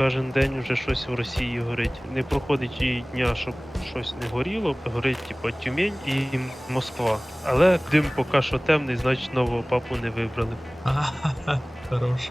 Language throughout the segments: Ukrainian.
кожен день вже щось в Росії горить. Не проходить і дня, щоб щось не горіло, горить типу Тюмень і Москва. Але дим поки що темний, значить нового папу не вибрали. Ага, хорош.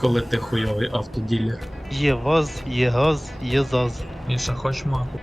Коли ти хуйовий автоділер. Є ВАЗ, є газ, є ЗАЗ. Міша, хоч маку.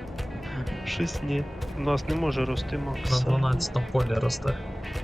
Щось ні. У нас не може рости На Макс. 12 полі росте.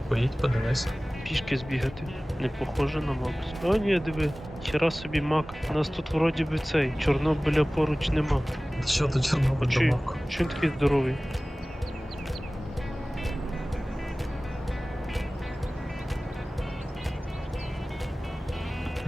Поїдь, подивись. Пішки збігати. Не похоже на Макс. А ні, диви. Хіра собі мак. У нас тут вроді би цей. Чорнобиля поруч нема. Що тут Чорнобиль Чи- до маку? Чим такий здоровий?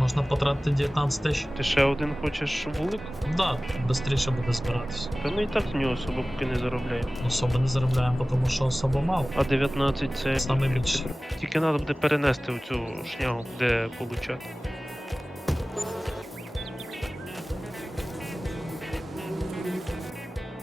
Можна потратити 19 тисяч? Ти ще один хочеш вулик? Да, швидше буде збиратися. Та ми і так з нього особо поки не заробляємо. Особо не заробляємо, тому що особо мало. А 19 це. Саме більше. Тільки треба буде перенести в цю шнягу, де получати.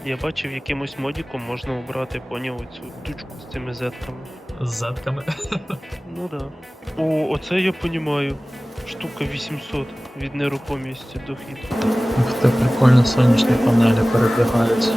Я бачив, якимось модіком можна обрати, поняв цю тучку з цими зетками. З зетками. Ну да. О, оце я понімаю. Штука 800 від нерухомості дохід. Ух ти, прикольно сонячні панелі передвигаються.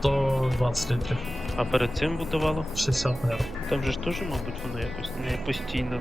То 20 літрів, А перед цим будувало? 60 наверное. Там же ж теж, мабуть, воно якось не постійно.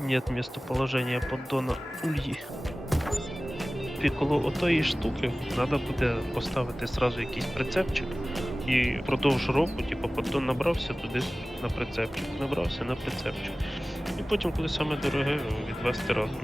Нет местоположения поддона Ульї. І коло отої штуки треба буде поставити сразу якийсь прицепчик. І впродовж року, типу, потім набрався туди на прицепчик, набрався на прицепчик. І потім, коли саме дороге, відвести разом.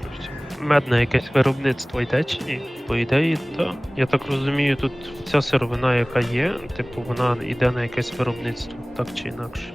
Медне якесь виробництво йде чи ні? По ідеї, так. Я так розумію, тут ця сировина, яка є, типу, вона йде на якесь виробництво, так чи інакше.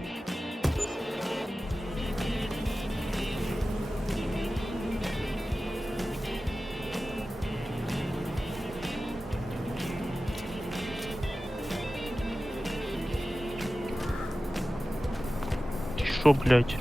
Ти блядь?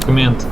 Документ.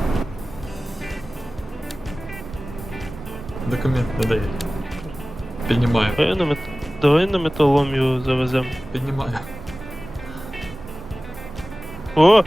Документ не дає. Піднімаю, Давай на, мет... Давай на металом його завеземо. піднімаю. О!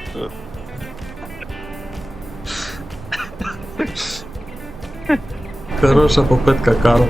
Хороша попитка, Карл.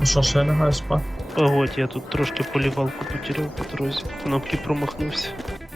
Ну що, ще лягаю спати? Погодь, я тут трошки полівалку потеряв по дорозі. Кнопки промахнувся.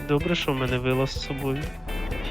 Добре, що в мене вилаз з собою.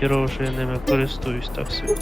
Хірово, що я ними користуюсь так собі.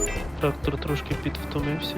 Трактор трошки підвтомився.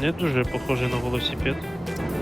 Не дуже похоже на велосипед.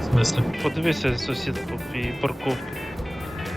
В смислі? Подивися сусід по і парковки.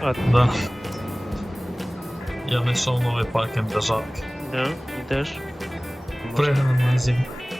А, Да. Я знайшов новий паркінг для жатки. да, йдеш. Пригай на магазин.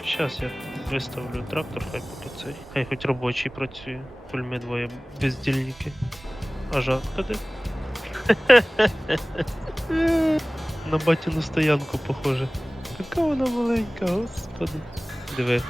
Щас я виставлю трактор, хай поки цей. Хай хоч робочий працює. Коль ми двоє бездільники. А жатка де? На батіну стоянку похоже. Яка вона маленька, господи. Диви.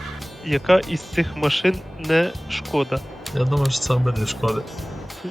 Яка із цих машин не шкода? Я думаю, що це обидві шкоди.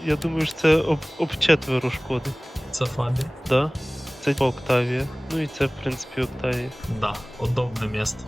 Я думаю, що це об, об четверо шкоди. Це Фабі. Да? Це Октавія. Ну і це, в принципі, Октавія. Да, удобне місто.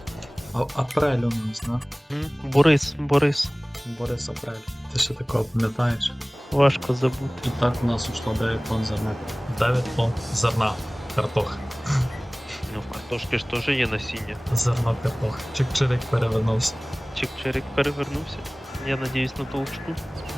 А, апрель у нас, да? М? Борис, Борис. Борис Апрель. Ти ще такого пам'ятаєш? Важко забути. І так у нас ушло 9 тонн зерна. 9 тонн зерна. Картох. Ну, в картошки ж теж є насіння. Зерно картох. Чик-чирик перевернувся. Чик-чирик перевернувся. Я надіюсь на толчку.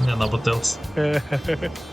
Не на бутилці.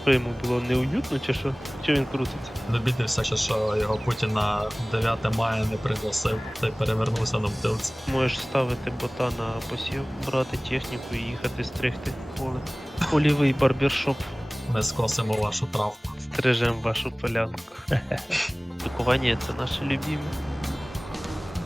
Що йому було неуютно чи що? Чи він крутиться? Не бідився, ще, що його Путін на 9 мая не пригласив, та й перевернувся на бутилці. Можеш ставити бота на посів, брати техніку і їхати стригти поле. Полівий барбершоп. Ми скосимо вашу травку. Стрижем вашу полянку. Пікування це наше любиме.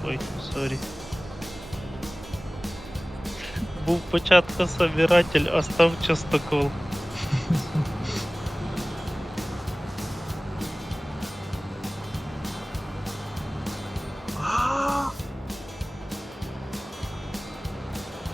Ой, сорі. Був початку собиратель, а став частокол.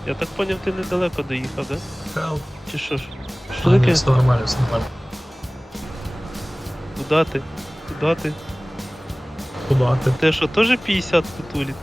Я так поняв, ти недалеко доїхав, да? Хелп. Чи що ж? Що таке? все нормально, все нормально. Куда ти? Куда ти? Куда ти? Те що, теж 50 кутулі?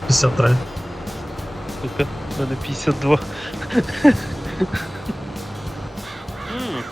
53. Сука, в мене 52. М,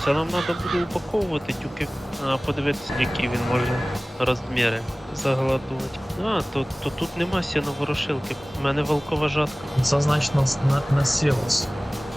Це нам треба буде упаковувати тюки. А, подивитися, які він може розміри загладувати. А, то, то тут нема сіна ворошилки. У мене волкова жатка. Це значить нас на, насілось.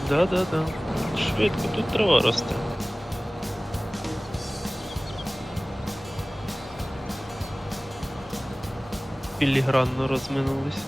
Да, да, да. Швидко тут трава росте. Філігранно розминулись.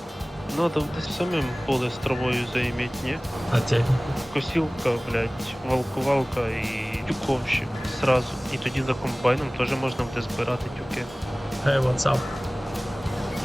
Надо десь самим поле з травою заіметь, ні? А техніку? Косілка, блядь, валкувалка і тюковщик сразу. І тоді за комбайном теж можна буде збирати тюки. Hey, what's up?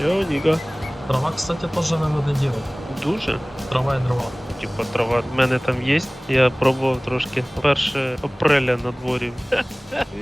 Йо, ніга. Трава, кстати, не буде діло. Дуже. Трава і дрова. Типа трава в мене там є. Я пробував трошки. Перше апреля на дворі.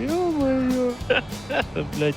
Йо-моє. Блять.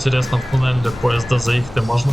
Інтересно, в тунель до поїзда заїхати можна?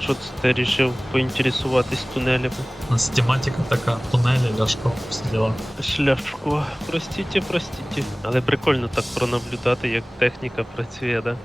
Що це ти рішив поінтересуватись тунелями? У нас тематика така, тунелі, ляшко, всі діла. Шляшко. Простите, простите. Але прикольно так пронаблюдати, як техніка працює, да?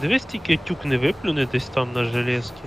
Дивись, тільки тюк не виплюне десь там на железці.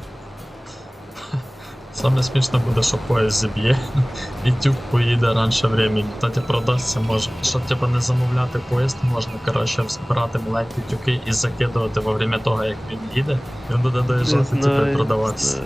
Саме смішно буде, що поїзд зіб'є і тюк поїде раніше времени. Кстати, продасться може. Щоб типа не замовляти поїзд, можна коротше збирати маленькі тюки і закидувати во время того, як він їде. Він буде доїжджати, типу, і продаватися.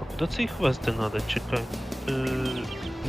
А куди це їх везти треба? Чекай.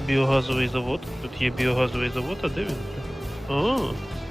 Біогазовий завод. Тут є біогазовий завод, а де він? А,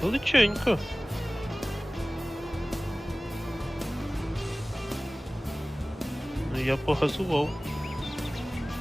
величенько. Ну я погазував.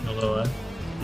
Ну давай.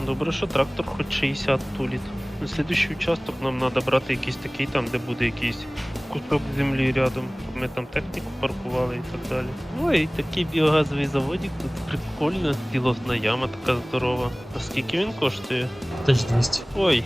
Добре, що трактор хоч 60 туліт. На слідуючий участок нам треба брати якийсь такий там, де буде якийсь кусок землі рядом. Ми там техніку паркували і так далі. Ой, такий біогазовий заводик тут прикольно. Тілосна яма така здорова. А скільки він коштує? 1200. Ой.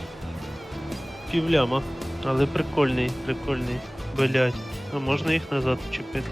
Півляма. Але прикольний, прикольний. Блять. А можна їх назад вчепити?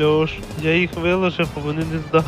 Льош, я їх виложив, а вони не здали.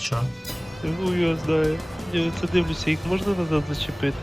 Що? Хуй його знає. Я це дивлюся, їх можна назад зачепити?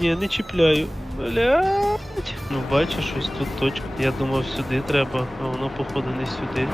Ні, не чіпляю. Блять. Ну бачиш, щось тут точка. Я думав сюди треба, а воно походу не сюди.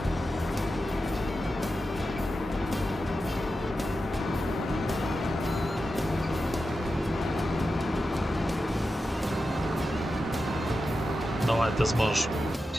Давай, ти зможеш.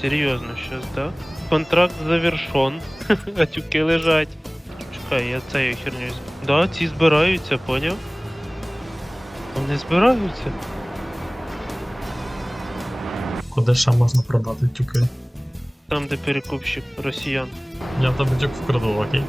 Серйозно щось, да? Контракт завершен, а тюки лежать. Чекай, я цією херню. Да, ці збираються, поняв? Вони збираються. Куди ще можна продати тюки? Там, де перекупщик росіян. Я тебе тюк вкраду, окей?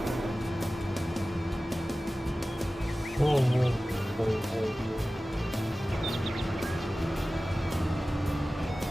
Воу-воу. Воу-воу.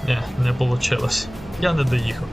Не, не получилось. Я не доїхав.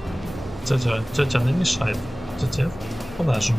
Тетя, тетя, не мішай. Тетя, полежу.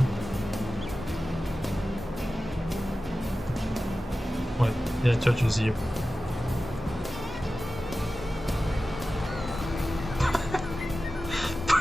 Ой, я тетю з'їв.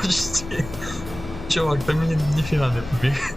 Почти. Чувак, ти мені ніфіга не побіг.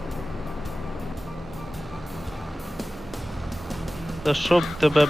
Та щоб тебе.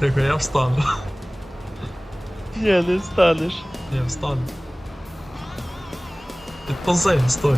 Тихо, я встану. Ні, не станеш. Я встану. Підползай, стой.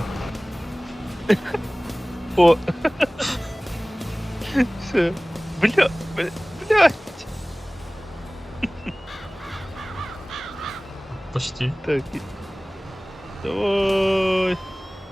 О. Все. Бля, бля, Почти. Так. і- Давай.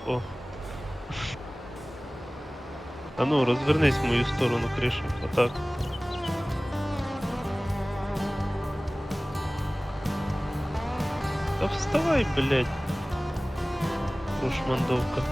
О. А ну, розвернись в мою сторону кришу. Отак. Та вставай, блядь. Прошмандовка.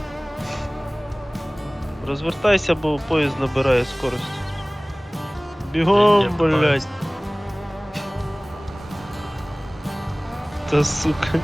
Розвертайся, бо поїзд набирає скорость. Я- я Бігом, питаюсь. блядь. Та сука.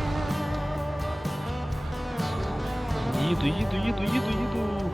їду, їду, їду, їду, їду.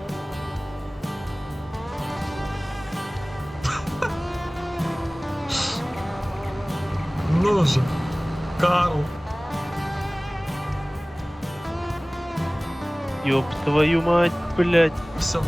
Ну же, Карл. Ёб твою мать, блядь. Все.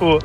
О.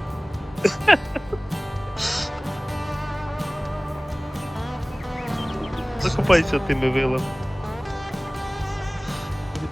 Закопайся тими вилами.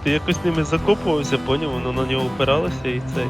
Ти якось ними закопувався, поняв, воно на нього опиралося і цей.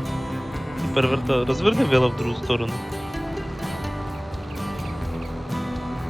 І переверта. Розверни вила в другу сторону.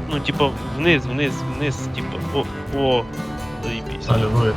Ну, типа, вниз, вниз, вниз, типа. О, о, заїбісь. Аллилуйя.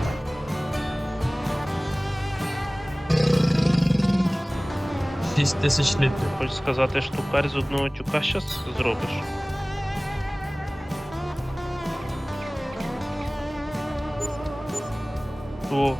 Шість тисяч літрів. Хочеш сказати, штукарь з одного тюка щас зробиш? О.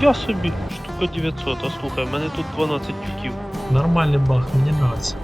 Я собі, штука 900, а слухай, в мене тут 12 тюків. Нормальний бах, мені нравится.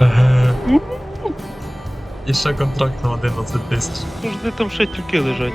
Еге. І ще контракт на 11 тисяч. Де там ще тюки лежать?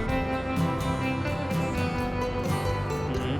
Мгм.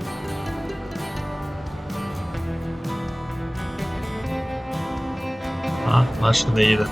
А, наш не їде.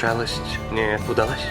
Шалость не удалась?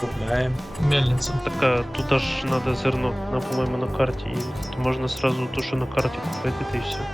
Купляємо. Мельниця. Так, а туди ж треба зерно, на, по-моєму, на карті. І то можна сразу то, що на карті купити, та і все. —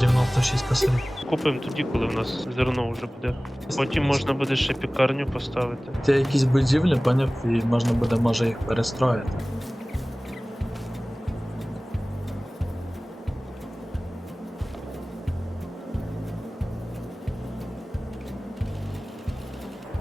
96 косарів. Купимо тоді, коли в нас зерно вже буде. Потім можна буде ще пікарню поставити. Це якісь будівлі, поняв, і можна буде може їх перестроїти.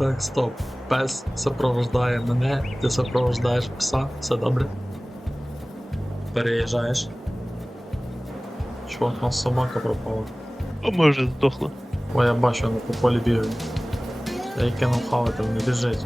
Так, стоп. Пес супровождає мене, ти супровождаєш пса, все добре. Переїжджаєш. Чувак, у нас собака пропала. А може здохла. О, я бачу, вона по полі бігає. Я її кинув хавати, вони біжить.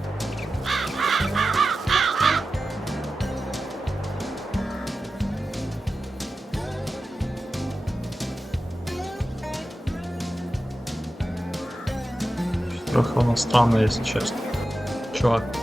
Трохи воно странно, якщо чесно. Чувак,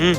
М,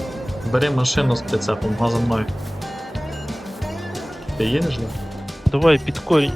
бери машину з прицепом, га за мною. Ти їдеш, да? давай під корінь.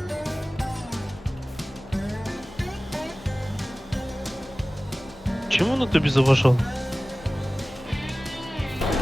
Чим воно тобі заважало?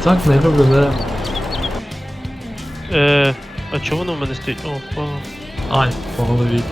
Так, не люблю дерева. Е, а чого воно в мене стоїть? О, о. Ай, по голові.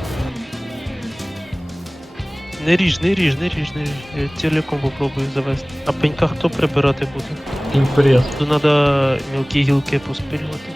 Не ріж, не ріж, не ріж, не ріж. Я ціляком попробую завести. А пенька хто прибирати буде? Імперіал. То треба мілкі гілки поспилювати.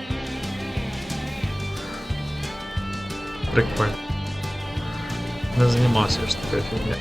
Прикольно. Не займався ж такою фігня.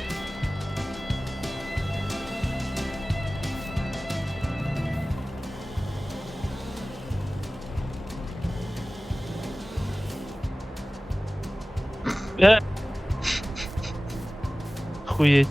Е! Хуєть.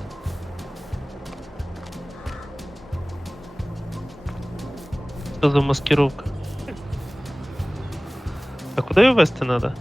Що за маскировка? А куди його вести треба?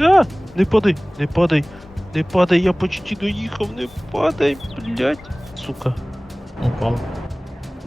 А, не падай, не падай, не падай, я почти доїхав, не падай, блядь. Сука, Упав.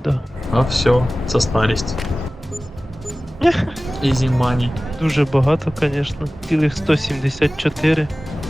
да. А все, це старість. Ізі мані. Дуже багато, звісно. Цілих 174.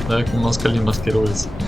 Да, як москалі маскируються. Не,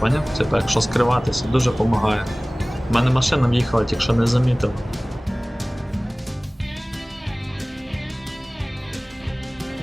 поняв? Типа, якщо скриватися, дуже помагає. У мене машина в'їхала, тільки що не замітив.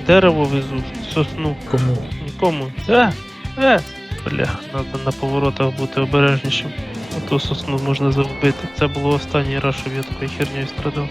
Дерево везу, сосну. Кому? Нікому. Е, е. Бля, треба на поворотах бути обережнішим. А то сосну можна завбити. Це було останній раз, щоб я такою хернею страдав.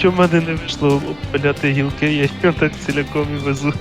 Чому в мене не вийшло обпиляти гілки, я їх так ціляком і везу.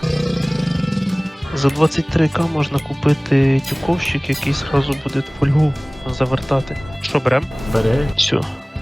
За 23к можна купити тюковщик, який зразу буде фольгу завертати. Що берем? Бери. Все.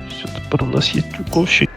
Все, тепер у нас є тюковщик.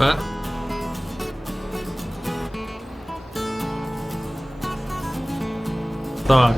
Е. Так.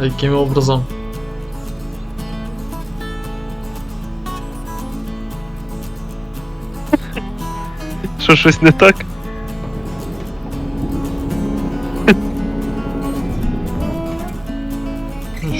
А Яким образом? Що щось не так?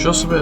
Нічого собі.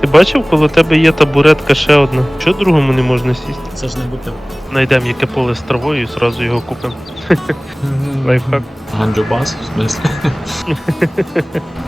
Ти бачив, коло тебе є табуретка ще одна. Чого другому не можна сісти? Це ж не бути. Найдемо яке поле з травою і зразу його купимо. Лайфхак. Ганджубас, в смислі.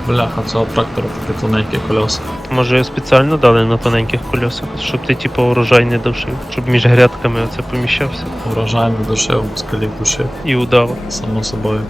Бляха, цього трактора таке тоненькі колеса. Може спеціально дали на тоненьких колесах, щоб ти типу урожай не душив, щоб між грядками оце поміщався Урожай не душив, москалів душив, і удава. само собою.